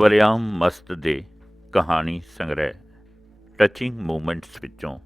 ਵਰਿਆਮ ਮਸਤ ਦੇ ਕਹਾਣੀ ਸੰਗ੍ਰਹਿ। ਟਚਿੰਗ ਮੂਮੈਂਟਸ ਵਿੱਚੋਂ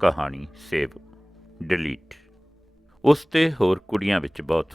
ਕਹਾਣੀ ਸੇਵ ਡਿਲੀਟ ਉਸ ਤੇ ਹੋਰ ਕੁੜੀਆਂ ਵਿੱਚ ਬਹੁਤ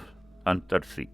ਅੰਤਰ ਸੀ।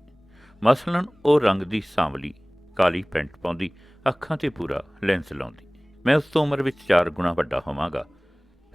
ਮਸਲਨ ਉਹ ਰੰਗ ਦੀ ਸਾਂਵਲੀ, ਕਾਲੀ ਪੈਂਟ ਪਾਉਂਦੀ, ਅੱਖਾਂ ਤੇ ਪੂਰਾ ਲੈਂਸ ਲਾਉਂਦੀ। ਮੈਂ ਉਸ ਤੋਂ ਉਮਰ ਵਿੱਚ 4 ਗੁਣਾ ਵੱਡਾ ਹੋਵਾਂਗਾ।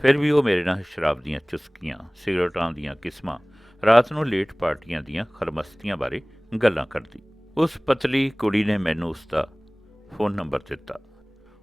ਫਿਰ ਵੀ ਉਹ ਮੇਰੇ ਨਾਲ ਸ਼ਰਾਬ ਦੀਆਂ ਚੁਸਕੀਆਂ, ਸਿਗਰਟਾਂ ਦੀਆਂ ਕਿਸਮਾਂ, ਰਾਤ ਨੂੰ ਲੇਟ ਪਾਰਟੀਆਂ ਦੀਆਂ ਖਰਮਸਤੀਆਂ ਬਾਰੇ ਗੱਲਾਂ ਕਰਦੀ। ਉਸ ਪਤਲੀ ਕੁੜੀ ਨੇ ਮੈਨੂੰ ਉਸ ਦਾ ਫੋਨ ਨੰਬਰ ਦਿੱਤਾ।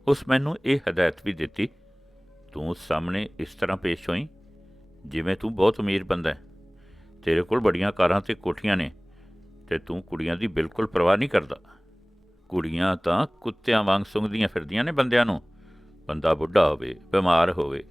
ਉਸ ਮੈਨੂੰ ਇਹ ਹਦਾਇਤ ਵੀ ਦਿੱਤੀ, ਤੂੰ ਉਸ ਸਾਹਮਣੇ ਇਸ ਤਰ੍ਹਾਂ ਪੇਸ਼ ਹੋਈ, ਜਿਵੇਂ ਤੂੰ ਬਹੁਤ ਅਮੀਰ ਬੰਦਾ ਹੈ। ਤੇਰੇ ਕੋਲ ਬੜੀਆਂ ਕਾਰਾਂ ਤੇ ਕੋਠੀਆਂ ਨੇ ਤੇ ਤੂੰ ਕੁੜੀਆਂ ਦੀ ਬਿਲਕੁਲ ਪਰਵਾਹ ਨਹੀਂ ਕਰਦਾ। ਕੁੜੀਆਂ ਤਾਂ ਕੁੱਤਿਆਂ ਵਾਂਗ ਸੁੰਘਦੀਆਂ ਫਿਰਦੀਆਂ ਨੇ ਬੰਦਿਆਂ ਨੂੰ। ਬੰਦਾ ਬੁੱਢਾ ਹੋਵੇ, ਬਿਮਾਰ ਹੋਵੇ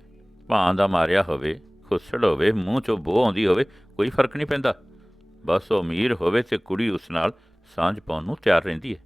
ਭਾਂ ਦਾ ਮਾਰਿਆ ਹੋਵੇ, ਖੁੱਸੜ ਹੋਵੇ, ਮੂੰਹ ਚੋਂ ਬੋ ਆਉਂਦੀ ਹੋਵੇ, ਕੋਈ ਫ਼ਰਕ ਨਹੀਂ ਪੈਂਦਾ। ਬਸ ਉਹ ਅਮੀਰ ਹੋਵੇ ਤੇ ਕੁੜੀ ਉਸ ਨਾਲ ਸਾਂਝ ਪਾਉਣ ਨੂੰ ਤਿਆਰ ਰਹਿੰਦੀ ਹੈ।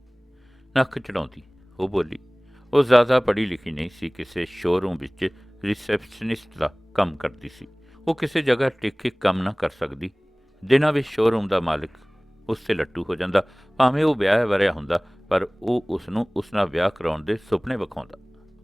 ਨੱਕ ਚੜਾਉਂਦੀ। ਉਹ ਬੋਲੀ, ਉਹ ਜ਼ਿਆਦਾ ਪੜ੍ਹੀ ਲਿਖੀ ਨਹੀਂ ਸੀ, ਕਿਸੇ ਸ਼ੋਰੂਮ ਵਿੱਚ ਰਿਸੈਪਸ਼ਨਿਸਟ ਦਾ ਕੰਮ ਕਰਦੀ ਸੀ। ਉਹ ਕਿਸੇ ਜਗ੍ਹਾ ਟਿਕ ਕੇ ਕੰਮ ਨਾ ਕਰ ਸਕਦੀ। ਦਿਨਾਂ ਵਿੱਚ ਸ਼ੋਰੂਮ ਦਾ ਮਾਲਕ ਉਸ ਤੇ ਲੱਟੂ ਹੋ ਜਾਂਦਾ। ਭਾਵੇਂ ਉਹ ਵਿਆਹ ਵਰਿਆ ਹੁੰਦਾ, ਪਰ ਉਹ ਉਸ ਨੂੰ ਉਸ ਨਾਲ ਵਿਆਹ ਕਰਾਉਣ ਦੇ ਸੁਪਨੇ ਵਿਖਾਉਂਦਾ।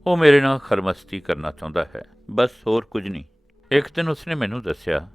ਉਹ ਮੇਰੇ ਨਾਲ ਖਰਮਸਤੀ ਕਰਨਾ ਚਾਹੁੰਦਾ ਹੈ। ਬਸ ਹੋਰ ਕੁਝ ਨਹੀਂ। ਇੱਕ ਦਿਨ ਉਸਨੇ ਮੈਨੂੰ ਦੱਸਿਆ,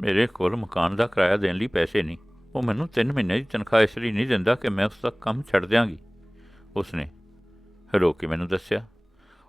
ਮੇਰੇ ਕੋਲ ਮਕਾਨ ਦਾ ਕਿਰਾਇਆ ਦੇਣ ਲਈ ਪੈਸੇ ਨਹੀਂ। ਉਹ ਮੈਨੂੰ 3 ਮਹੀਨੇ ਦੀ ਤਨਖਾਹ ਇਸ ਲਈ ਨਹੀਂ ਦਿੰਦਾ ਕਿ ਮੈਂ ਉਸ ਦਾ ਕੰਮ ਛੱਡ ਦਿਆਂਗੀ। ਉਸਨੇ ਰੋ ਕੇ ਮੈਨੂੰ ਦੱਸਿਆ।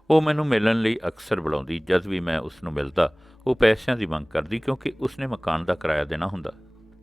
ਉਹ ਮੈਨੂੰ ਮਿਲਣ ਲਈ ਅਕਸਰ ਬੁਲਾਉਂਦੀ, ਜਦ ਵੀ ਮੈਂ ਉਸ ਨੂੰ ਮਿਲਦਾ, ਉਹ ਪੈਸਿਆਂ ਦੀ ਮੰਗ ਕਰਦੀ ਕਿਉਂਕਿ ਉਸਨੇ ਮਕਾਨ ਦਾ ਕਿਰਾਇਆ ਦੇਣਾ ਹੁੰਦਾ।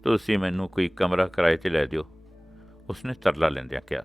ਤੁਸੀਂ ਮੈਨੂੰ ਕੋਈ ਕਮਰਾ ਕਿਰਾਏ ਤੇ ਲੈ ਦਿਓ। ਉਸਨੇ ਤਰਲਾ ਲੈਂਦਿਆਂ ਕਿਹਾ।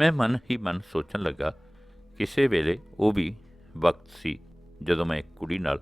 ਮੈਂ ਮਨ ਹੀ ਮਨ ਸੋਚਣ ਲੱਗਾ, ਕਿਸੇ ਵੇਲੇ ਉਹ ਵੀ ਵਕਤ ਸੀ ਜਦੋਂ ਮੈਂ ਇੱਕ ਕੁੜੀ ਨਾਲ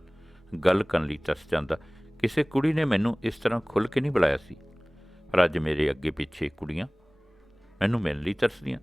ਗੱਲ ਕਰਨ ਲਈ ਤਰਸ ਜਾਂਦਾ। ਕਿਸੇ ਕੁੜੀ ਨੇ ਮੈਨੂੰ ਇਸ ਤਰ੍ਹਾਂ ਖੁੱਲ੍ਹ ਕੇ ਨਹੀਂ ਬੁਲਾਇਆ ਸੀ। ਪਰ ਅੱਜ ਮੇਰੇ ਅੱਗੇ ਪਿੱਛੇ ਕੁੜੀਆਂ ਮੈਨੂੰ ਮਿਲਣ ਲਈ ਤਰਸਦੀਆਂ।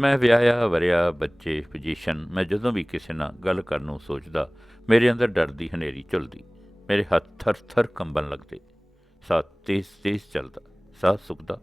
ਮੈਂ ਵਿਆਹਿਆ, ਵਰਿਆ ਬੱਚੇ, ਪੋਜੀਸ਼ਨ, ਮੈਂ ਜਦੋਂ ਵੀ ਕਿਸੇ ਨਾਲ ਗੱਲ ਕਰਨ ਨੂੰ ਸੋਚਦਾ, ਮੇਰੇ ਅੰਦਰ ਡਰ ਦੀ ਹਨੇਰੀ ਝੁਲਦੀ। ਮੇਰੇ ਹੱਥ ਥਰ-ਥਰ ਕੰਬਣ ਲੱਗਦੇ। ਸਾਹ ਤੇਜ਼-ਤੇਜ਼ ਚੱਲਦਾ, ਸਾਹ ਸੁੱਕਦਾ।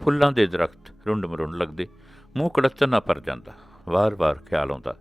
ਫੁੱਲਾਂ ਦੇ ਦਰਖਤ ਰੁੰਡ ਮਰੁੰਡ ਲੱਗਦੇ। ਮੂੰਹ ਕੜੱਤਨ ਨਾ ਪਰ ਜਾਂਦਾ। ਵਾਰ-ਵਾਰ ਖਿਆਲ ਆਉਂਦਾ।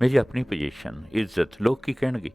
ਮੇਰੀ ਆਪਣੀ ਪੋਜੀਸ਼ਨ, ਇੱਜ਼ਤ ਲੋਕ ਕੀ ਕਹਿਣਗੇ?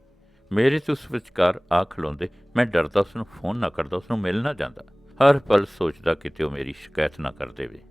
ਮੇਰੇ ਤੋਂ ਉਸ ਵਿਚਕਾਰ ਆ ਖਲੋਂਦੇ। ਮੈਂ ਡਰਦਾ ਉਸ ਨੂੰ ਫੋਨ ਨਾ ਕਰਦਾ ਉਸ ਨੂੰ ਮਿਲ ਨਾ ਜਾਂਦਾ। ਹਰ ਪਲ ਸੋਚਦਾ ਕਿਤੇ ਉਹ ਮੇਰੀ ਸ਼ਿਕਾਇਤ ਨਾ ਕਰ ਦੇਵੇ।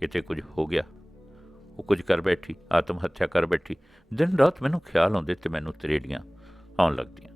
ਕਿਤੇ ਕੁਝ ਹੋ ਗਿਆ। ਉਹ ਕੁਝ ਕਰ ਬੈਠੀ, ਆਤਮ ਹੱਤਿਆ ਕਰ ਬੈਠੀ। ਦਿਨ ਰਾਤ ਮੈਨੂੰ ਖਿਆਲ ਆਉਂਦੇ ਤੇ ਮੈਨੂੰ ਤਰੇੜੀਆਂ ਆਉਣ ਲੱਗਦੀਆਂ।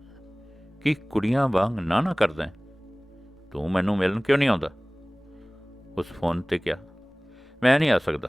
ਕਿ ਕੁੜੀਆਂ ਵਾਂਗ ਨਾ ਨਾ ਕਰਦਾ ਤੂੰ ਮੈਨੂੰ ਮਿਲਣ ਕਿਉਂ ਨਹੀਂ ਆਉਂਦਾ? ਉਸ ਫੋਨ ਤੇ ਕਿਹਾ, ਮੈਂ ਨਹੀਂ ਆ ਸਕਦਾ।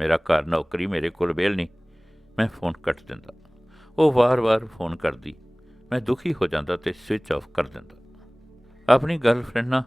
ਮੇਰਾ ਘਰ ਨੌਕਰੀ ਮੇਰੇ ਕੋਲ ਵੇਲ ਨਹੀਂ। ਮੈਂ ਫੋਨ ਕੱਟ ਦਿੰਦਾ। ਉਹ ਵਾਰ-ਵਾਰ ਫੋਨ ਕਰਦੀ। ਮੈਂ ਦੁਖੀ ਹੋ ਜਾਂਦਾ ਤੇ ਸਵਿਚ ਆਫ ਕਰ ਦਿੰਦਾ। ਆਪਣੀ ਗਰਲਫ੍ਰੈਂਡ ਨਾਲ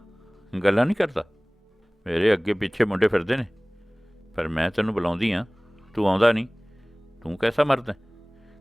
ਗੱਲਾਂ ਨਹੀਂ ਕਰਦਾ? ਮੇਰੇ ਅੱਗੇ ਪਿੱਛੇ ਮੁੰਡੇ ਫਿਰਦੇ ਨੇ। ਪਰ ਮੈਂ ਤੈਨੂੰ ਬੁਲਾਉਂਦੀ ਆ। ਤੂੰ ਆਉਂਦਾ ਨਹੀਂ। ਤੂੰ ਕੈਸਾ ਮਰਦ ਹੈ?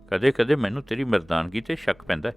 ਕਦੇ ਕਦੇ ਮੈਨੂੰ ਤੇਰੀ ਮਰਦਾਨਗੀ ਤੇ ਸ਼ੱਕ ਪੈਂਦਾ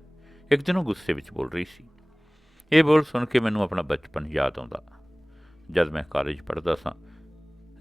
ਇੱਕ ਦਿਨ ਉਹ ਗੁੱਸੇ ਵਿੱਚ ਬੋਲ ਰਹੀ ਸੀ। ਇਹ ਬੋਲ ਸੁਣ ਕੇ ਮੈਨੂੰ ਆਪਣਾ ਬਚਪਨ ਯਾਦ ਆਉਂਦਾ। ਜਦ ਮੈਂ ਕਾਲਜ ਪੜ੍ਹਦਾ ਸਾਂ,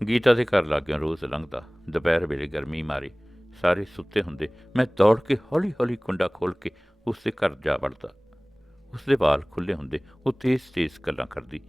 ਗੀਤਾ ਦੇ ਘਰ ਲਾਗਿਆਂ ਰੋਜ਼ ਲੰਘਦਾ, ਦੁਪਹਿਰ ਵੇਲੇ ਗਰਮੀ ਮਾਰੀ, ਸਾਰੇ ਸੁੱਤੇ ਹੁੰਦੇ, ਮੈਂ ਦੌੜ ਕੇ ਹੌਲੀ-ਹੌਲੀ ਕੁੰਡਾ ਖੋਲ ਕੇ ਉਸ ਦੇ ਘਰ ਜਾ ਵੜਦਾ। ਉਸ ਦੇ ਵਾਲ ਖੁੱਲੇ ਹੁੰਦੇ, ਉਹ ਤੇਜ਼-ਤੇਜ਼ ਗੱਲਾਂ ਕਰਦੀ।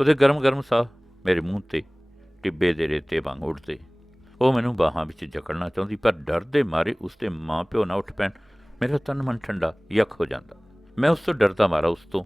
ਉਹਦੇ ਗਰਮ-ਗਰਮ ਸਾਹ ਮੇਰੇ ਮੂੰਹ ਤੇ ਟਿੱਬੇ ਦੇ ਰੇਤੇ ਵਾਂਗ ਉੱਡਦੇ। ਉਹ ਮੈਨੂੰ ਬਾਹਾਂ ਵਿੱਚ ਜਕੜਨਾ ਚਾਹੁੰਦੀ, ਪਰ ਡਰ ਦੇ ਮਾਰੇ ਉਸ ਦੇ ਮਾਂ-ਪਿਓ ਨਾ ਉੱਠ ਪੈਣ, ਮੇਰਾ ਤਨ ਮਨ ਠੰਡਾ ਯਕ ਹੋ ਜਾਂਦਾ। ਮੈਂ ਉਸ ਤੋਂ ਡਰਦਾ ਮਾਰਾ ਉਸ ਤੋਂ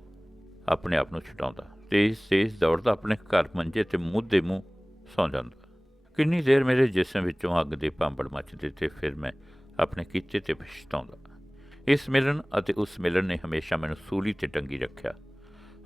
ਆਪਣੇ ਆਪ ਨੂੰ ਛਡਾਉਂਦਾ। ਤੇਜ਼-ਤੇਜ਼ ਦੌੜਦਾ, ਆਪਣੇ ਘਰ ਮੰਜੇ ਤੇ ਮੂੰਹ ਦੇ ਮੂੰਹ ਸੌਂ ਜਾਂਦਾ। ਕਿੰਨੀ ਦੇਰ ਮੇਰੇ ਜਿਸਮ ਵਿੱਚੋਂ ਅੱਗ ਦੇ ਭਾਂਬੜ ਮੱਚਦੇ ਤੇ ਫਿਰ ਮੈਂ ਆਪਣੇ ਕੀਤੇ ਤੇ ਪਛਤਾਉਂਦਾ। ਇਸ ਮਿਲਣ ਅਤੇ ਉਸ ਮਿਲਣ ਨੇ ਹਮੇਸ਼ਾ ਮੈਨੂੰ ਸੂਲੀ ਤੇ ਟੰਗੀ ਰੱਖਿਆ।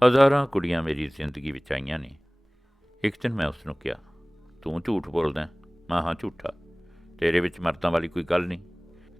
ਹਜ਼ਾਰਾਂ ਕੁੜੀਆਂ ਮੇਰੀ ਜ਼ਿੰਦਗੀ ਵਿੱਚ ਆਈਆਂ ਨੇ। ਇੱਕ ਦਿਨ ਮੈਂ ਉਸ ਨੂੰ ਕਿਹਾ ਤੂੰ ਝੂਠ ਬੋਲਦਾ ਹੈ?" ਮੈਂ ਹਾਂ ਝੂਠਾ। ਤੇਰੇ ਵਿੱਚ ਮਰਦਾਂ ਵਾਲੀ ਕੋਈ ਗੱਲ ਨਹੀਂ।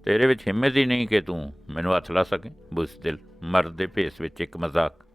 ਤੇਰੇ ਵਿੱਚ ਹਿੰਮਤ ਹੀ ਨਹੀਂ ਕਿ ਤੂੰ ਮੈਨੂੰ ਹੱਥ ਲਾ ਸਕੇ। ਬੁਜ਼ਦਿਲ ਮਰਦ ਦੇ ਭੇਸ ਵਿੱਚ ਇੱਕ ਮਜ਼ਾਕ।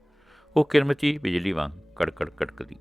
ਉਹ ਕਿਰਮਚੀ ਬਿਜਲੀ ਵਾਂਗ ਕੜਕੜ ਕੜਕਦੀ।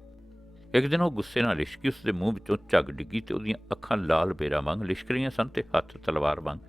ਇੱਕ ਦਿਨ ਉਹ ਗੁੱਸੇ ਨਾਲ ਲਿਸ਼ਕੀ ਉਸ ਦੇ ਮੂੰਹ ਵਿੱਚੋਂ ਝੱਗ ਡਿੱਗੀ ਤੇ ਉਹਦੀਆਂ ਅੱਖਾਂ ਲਾਲ ਬੇਰਾਂ ਵਾਂਗ ਲਿਸ਼ਕ ਰਹੀਆਂ ਸਨ ਤੇ ਹੱਥ ਤਲਵਾਰ ਵਾਂਗ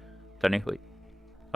ਤਣੇ ਹੋਏ।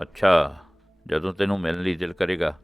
ਅੱਛਾ, ਜਦੋਂ ਤੈਨੂੰ ਮਿਲਣ ਲਈ ਦਿਲ ਕਰੇਗਾ,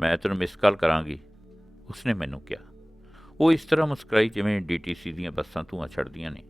ਮੈਂ ਤੈਨੂੰ ਮਿਸ ਕਾਲ ਕਰਾਂਗੀ, ਉਸਨੇ ਮੈਨੂੰ ਕਿਹਾ। ਉਹ ਇਸ ਤਰ੍ਹਾਂ ਮੁਸਕਰਾਈ ਜਿਵੇਂ ਡੀਟੀਸੀ ਦੀਆਂ ਬੱਸਾਂ ਧੂਆਂ ਛੱਡਦੀਆਂ ਨੇ।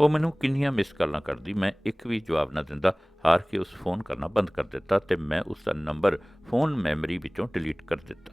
ਉਹ ਮੈਨੂੰ ਕਿੰਨੀਆਂ ਮਿਸ ਕਾਲਾਂ ਕਰਦੀ, ਮੈਂ ਇੱਕ ਵੀ ਜਵਾਬ ਨਾ ਦਿੰਦਾ। ਹਾਰ ਕੇ ਉਸ ਫੋਨ ਕਰਨਾ ਬੰਦ ਕਰ ਦਿੱਤਾ ਤੇ ਮੈਂ ਉਸ ਦਾ ਨੰਬਰ ਫੋਨ ਮੈਮਰੀ ਵਿੱਚੋਂ ਡਿਲੀਟ ਕਰ ਦਿੱਤਾ।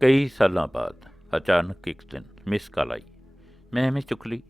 ਕਈ ਸਾਲਾਂ ਬਾਅਦ ਅਚਾਨਕ ਇੱਕ ਦਿਨ ਮਿਸ ਕਾਲ ਆਈ। ਮੈਂ ਐਵੇਂ ਚੁੱਕ ਲਈ।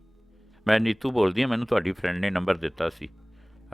ਮੈਂ ਨੀਤੂ ਬੋਲਦੀ ਹਾਂ, ਮੈਨੂੰ ਤੁਹਾਡੀ ਫਰੈਂਡ ਨੇ ਨੰਬਰ ਦਿੱਤਾ ਸੀ।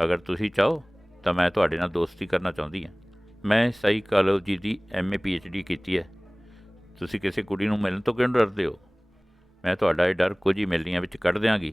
ਅਗਰ ਤੁਸੀਂ ਚਾਹੋ ਤਾਂ ਮੈਂ ਤੁਹਾਡੇ ਨਾਲ ਦੋਸਤੀ ਕਰਨਾ ਚਾਹੁੰਦੀ ਹਾਂ। ਮੈਂ ਸਾਈਕਾਲੋਜੀ ਦੀ ਐਮਏ ਪੀਐਚਡੀ ਕੀਤੀ ਹੈ। ਤੁਸੀਂ ਕਿਸੇ ਕੁੜੀ ਨੂੰ ਮਿਲਣ ਤੋਂ ਕਿਉਂ ਡਰਦੇ ਹੋ? ਮੈਂ ਤੁਹਾਡਾ ਇਹ ਡਰ ਕੁਝ ਹੀ ਮਿਲਣੀਆਂ ਵਿੱਚ ਕੱਢ ਦਿਆਂਗੀ।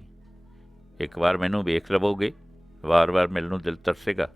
ਇੱਕ ਵਾਰ ਮੈਨੂੰ ਵੇਖ ਲਵੋਗੇ ਵਾਰ-ਵਾਰ ਮਿਲਣ ਨੂੰ ਦਿਲ ਤਰਸੇਗਾ।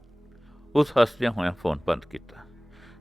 ਉਸ ਹੱਸਦਿਆਂ ਹੋਇਆਂ ਫੋਨ ਬੰਦ ਕੀਤਾ।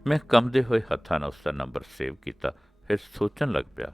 ਮੈਂ ਕੰਬਦੇ ਹੋਏ ਹੱਥਾਂ ਨਾਲ ਉਸ ਦਾ ਨੰਬਰ ਸੇਵ ਕੀਤਾ, ਫਿਰ ਸੋਚਣ ਲੱਗ ਪਿਆ,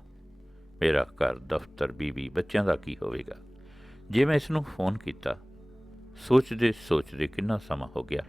ਮੇਰਾ ਘਰ, ਦਫ਼ਤਰ, ਬੀਵੀ, ਬੱਚਿਆਂ ਦਾ ਕੀ ਹੋਵੇਗਾ? ਜੇ ਮੈਂ ਇਸ ਨੂੰ ਫੋਨ ਕੀਤਾ, ਸੋਚਦੇ ਸੋਚਦੇ ਕਿੰਨਾ ਸਮਾਂ ਹੋ ਗਿਆ।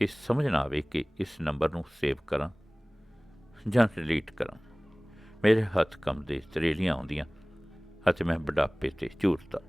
ਇਹ ਸਮਝ ਨਾ ਆਵੇ ਕਿ ਇਸ ਨੰਬਰ ਨੂੰ ਸੇਵ ਕਰਾਂ ਜਾਂ ਡਿਲੀਟ ਕਰਾਂ। ਮੇਰੇ ਹੱਥ ਕੰਬਦੇ ਤਰੇਲੀਆਂ ਆਉਂਦੀਆਂ ਅਤੇ ਮੈਂ ਬੁਢਾਪੇ ਤੇ ਝੂਰਦਾ